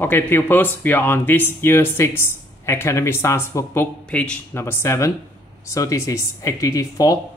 Okay, pupils, we are on this year 6 Academy Stars workbook, page number 7. So this is activity 4.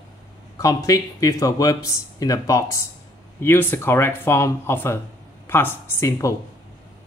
Complete with the verbs in the box. Use the correct form of a past simple.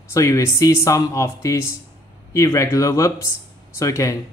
So you will see some of these irregular verbs. So you can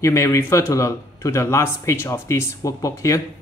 you may refer to the to the last page of this workbook here.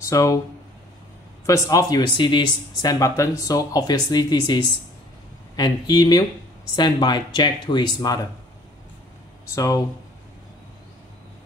So first off you will see this send button. So obviously this is an email sent by Jack to his mother. So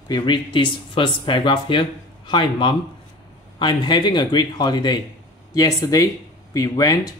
we read this first paragraph here. Hi mom, I'm having a great holiday. Yesterday we went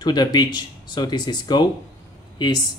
to the beach. So this is go is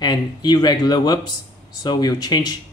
an irregular verbs. So we'll change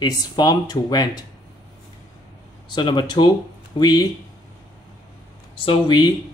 its form to went. So number two, we. So we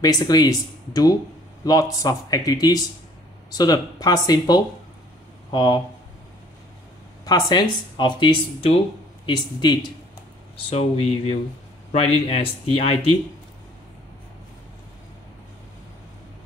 basically is do lots of activities. So the past simple or past tense of this do is did. So we will write it as did.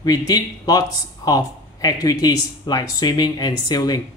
We did lots of activities like swimming and sailing.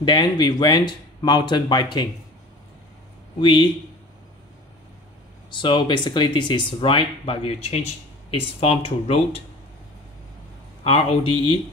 Then we went mountain biking. We so basically this is right but we'll change its form to road R-O-D-E.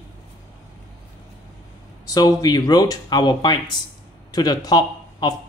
So we rode our bikes to the top of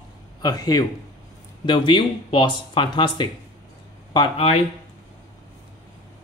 a hill. The view was fantastic, but I...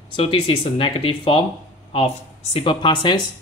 So this is a negative form of simple past tense.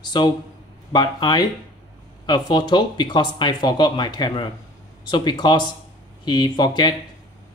So, but I a photo because I forgot my camera. So because he forget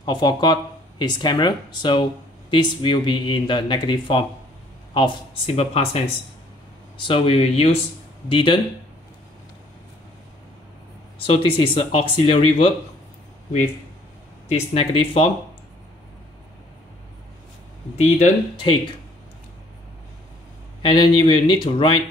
or forgot his camera, so this will be in the negative form of simple past tense. So we will use didn't. So this is an auxiliary verb with this negative form. Didn't take. And then you will need to write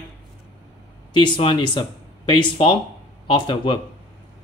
this one is a base form of the verb.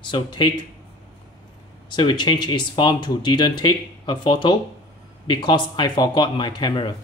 So take. So we change its form to didn't take a photo because I forgot my camera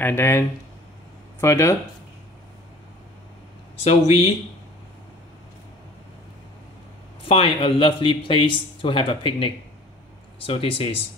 and then further. So we find a lovely place to have a picnic. So this is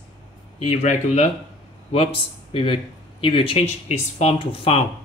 irregular. Verbs we will it will change its form to found.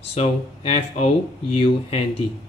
So f-o-u-n-d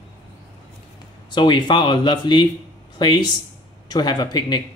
so we found a lovely place to have a picnic.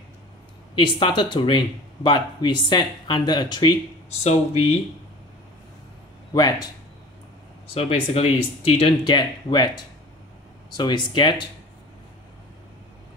It started to rain but we sat under a tree so we wet. So basically it didn't get wet. So it's get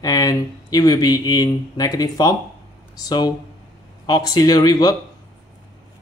and it will be in negative form. So auxiliary verb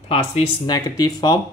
plus this negative form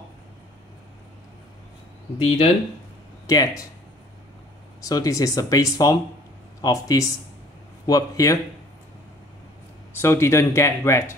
didn't get. So this is the base form of this verb here. So didn't get wet.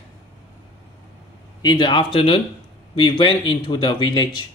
In the afternoon, we went into the village.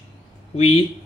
We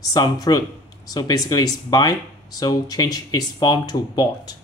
some fruit. So basically it's buy. So change its form to bought.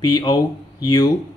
B O U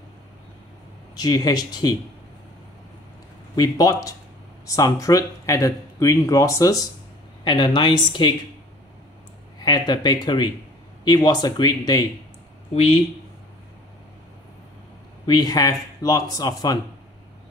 G H T. We bought some fruit at the greengrocers and a nice cake at the bakery. It was a great day. We we have lots of fun.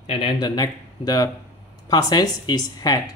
And then the next the Past tense is had.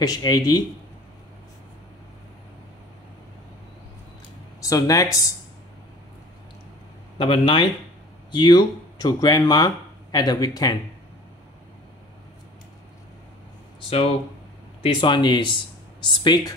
H-A-D. So next, number nine, you to grandma at the weekend. So this one is speak.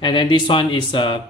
And then this one is a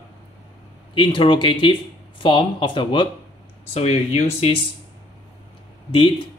interrogative form of the verb. So we use this did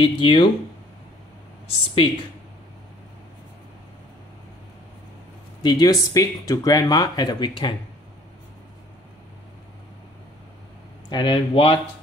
Did you speak? Did you speak to grandma at the weekend? And then what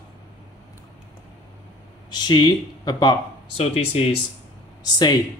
she about? So this is say.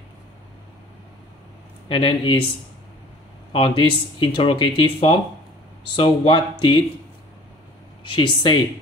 And then is on this interrogative form. So what did she say?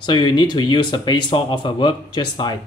So you need to use the base form of a verb just like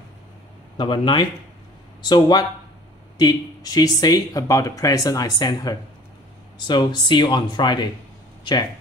number 9. So what did she say about the present I sent her? So see you on Friday. Check.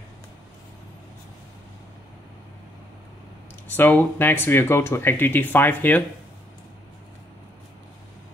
So next we'll go to activity 5 here.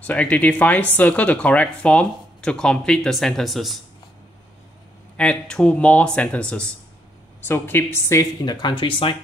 So activity 5, circle the correct form to complete the sentences. Add two more sentences. So keep safe in the countryside.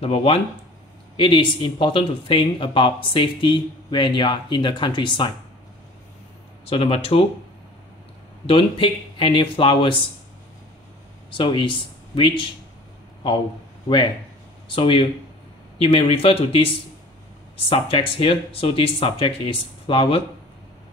Number one, it is important to think about safety when you are in the countryside. So number two, don't pick any flowers. So is which or where. So you you may refer to these subjects here. So this subject is flower.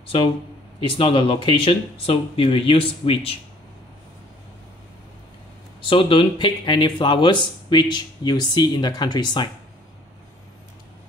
So it's not a location. So we will use which. So don't pick any flowers which you see in the countryside.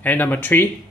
And number three,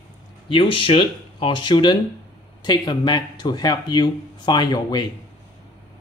you should or shouldn't take a map to help you find your way.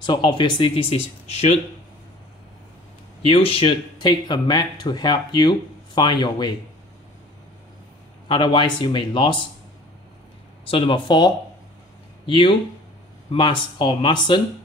So obviously this is should. You should take a map to help you find your way otherwise you may lose. So number four, you must or mustn't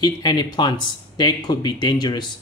eat any plants that could be dangerous.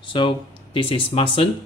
So this is mustn't.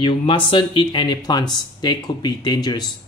You mustn't eat any plants They could be dangerous.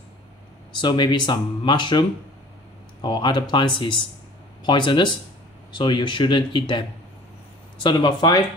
So maybe some mushroom or other plants is poisonous, so you shouldn't eat them. So number five,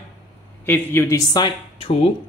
if you decide to,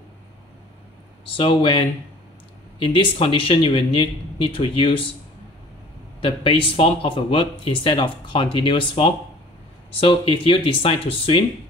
so when in this condition, you will need, need to use the base form of a verb instead of continuous form. So if you decide to swim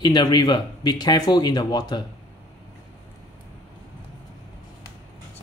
in the river, be careful in the water.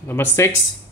Number six,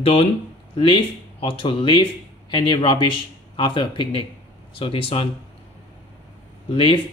don't leave or to leave any rubbish after a picnic. So this one, leave.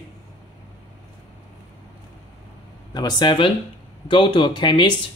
Number seven, go to a chemist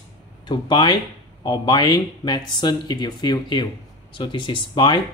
to buy or buying medicine if you feel ill. So this is buy.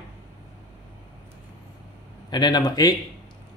And then number eight,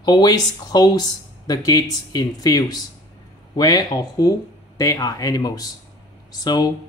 always close the gates in fields where or who they are animals. So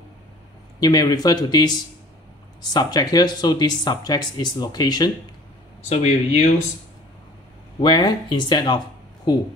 you may refer to this subject here. So this subject is location. So we will use where instead of who.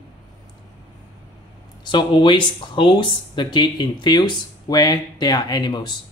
So always close the gate in fields where there are animals.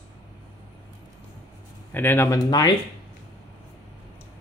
And then number nine.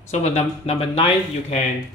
So for num number nine, you can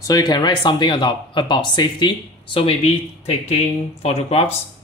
so you can write something about about safety. So maybe taking photographs.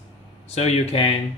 So you can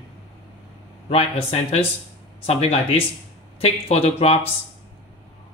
write a sentence, something like this. Take photographs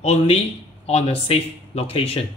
only on a safe location.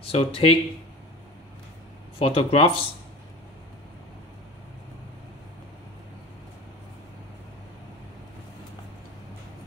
So take photographs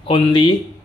only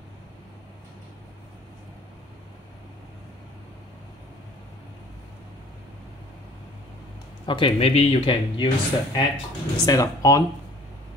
okay maybe you can use the add instead of on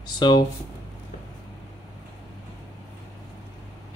so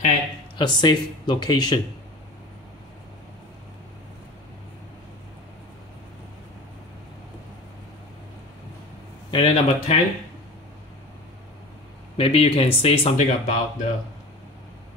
add a safe location And then number 10, maybe you can say something about the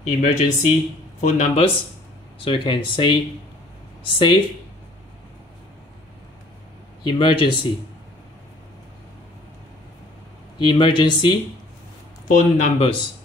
emergency phone numbers. So you can say save emergency. Emergency phone numbers.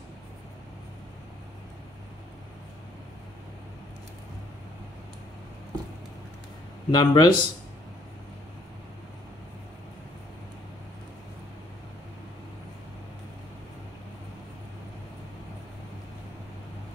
Numbers.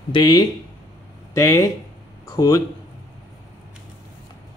They they could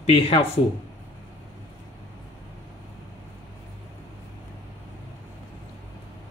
be helpful.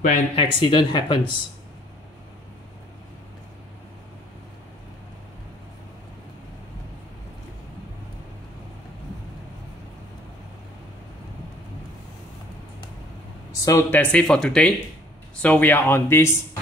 When accident happens. So that's it for today. So we are on this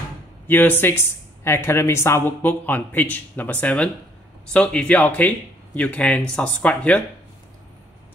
year 6 Academy Star workbook on page number 7. So if you're okay, you can subscribe here.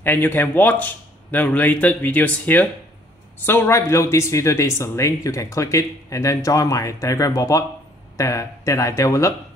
and you can watch the related videos here. So right below this video there is a link, you can click it and then join my Telegram robot that, that I developed